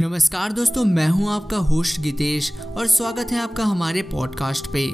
नमस्कार दोस्तों, मैं हूँ आपका होस्ट गितेश और स्वागत है आपका हमारे पॉडकास्ट पे।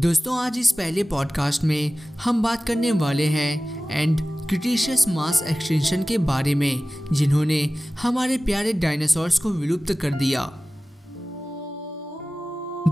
दोस्तों, आज इस पहले पॉडकास्ट में हम बात करने वाले हैं एंड क्रिटिशियस मास एक्सटेंशन के बारे में, जिन्होंने हमारे प्यारे डायनासोर्स को विलुप्त कर दिया।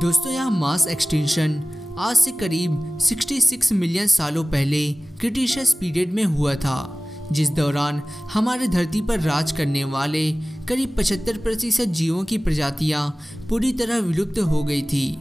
दोस्तों, यह मास एक्सटेंशन आज से करीब 66 मिलियन सालों पहले क्रिटिशियस पीरियड में हुआ था, जिस दौरान हमारे धरती पर राज करने वाले करीब 75 प्रतिशत जीवों की प्रजातियाँ पूरी तरह विलुप्त हो गई थी।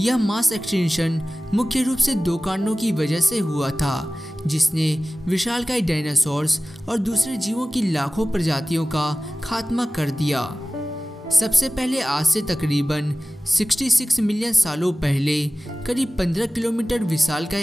यह मास एक्सटेंशन मुख्य रूप से दो कारणों की वजह से हुआ था, जिसने विशालकाय डायनासोर्स और दूसरे जीवों की लाखों प्रजातियों का खात्मा कर दिया। सबसे पहले आज से तकरीबन 66 मिलियन सालों पहले करीब 15 किलोमीटर विशाल का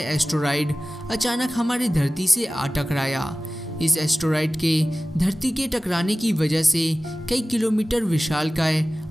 अचानक हमारी धरती से आ टकराया इस एस्ट्रोराइड के धरती के टकराने की वजह से कई किलोमीटर विशाल का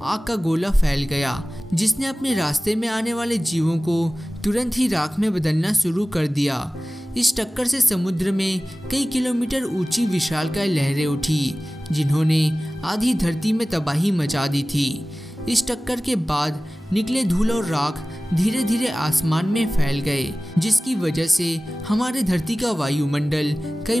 आग का गोला फैल गया, जिसने अपने रास्ते में आने वाले जीवों को तुरंत ही राख में बदलना शुरू कर दिया। इस टक्कर से समुद्र में कई किलोमीटर ऊँची विशालकाय लहरें उठी, जिन्होंने आधी धरती में तबाही मचा दी थी। इस टक्कर के बाद निकले धूल और राख धीरे धीरे आसमान में फैल गए, जिसकी वजह से हमारे धरती का वायुमंडल कई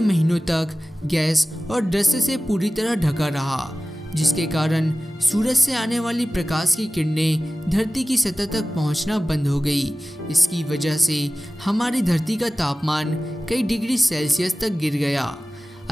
महीनों तक गैस और डस्ट से पूरी तरह ढका रहा, जिसके कारण सूरज से आने वाली प्रकाश की किरणें धरती की सतह तक पहुँचना बंद हो गई। इसकी वजह से हमारी धरती का तापमान कई डिग्री सेल्सियस तक गिर गया।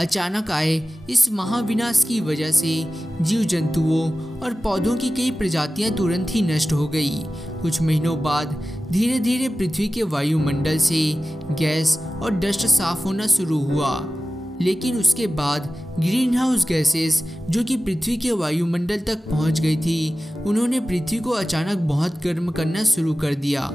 अचानक आए इस महाविनाश की वजह से। जीव जंतुओं और पौधों की कई प्रजातियाँ तुरंत ही नष्ट हो गई। कुछ महीनों बाद धीरे धीरे पृथ्वी के वायुमंडल से गैस और डस्ट साफ़ होना शुरू हुआ। लेकिन उसके बाद ग्रीन हाउस गैसेस जो कि पृथ्वी के वायुमंडल तक पहुँच गई थी, उन्होंने पृथ्वी को अचानक बहुत गर्म करना शुरू कर दिया।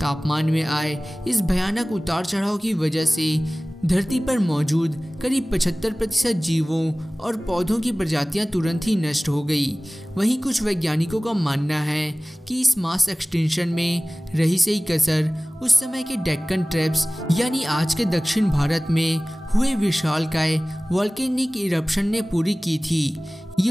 तापमान में आए इस भयानक उतार चढ़ाव की वजह से धरती पर मौजूद करीब 75 प्रतिशत जीवों और पौधों की प्रजातियाँ तुरंत ही नष्ट हो गई। वहीं कुछ वैज्ञानिकों का मानना है कि इस मास एक्सटेंशन में रही सही कसर उस समय के डेक्कन ट्रैप्स, यानी आज के दक्षिण भारत में, हुए विशालकाय वॉल्केनिक इरप्शन ने पूरी की थी। ये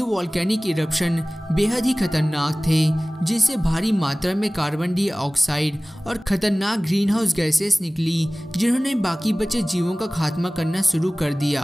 वॉल्केनिक इरप्शन बेहद ही खतरनाक थे जिनसे भारी मात्रा में कार्बन डाइऑक्साइड और खतरनाक ग्रीन हाउस गैसेस निकली, जिन्होंने बाकी बचे जीवों का खात्मा करना शुरू कर दिया।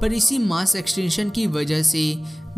पर इसी मास एक्सटेंशन की वजह से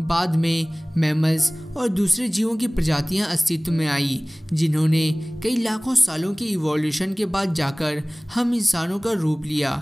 बाद में मैमल्स और दूसरे जीवों की प्रजातियाँ अस्तित्व में आई, जिन्होंने कई लाखों सालों के इवोल्यूशन के बाद जाकर हम इंसानों का रूप लिया।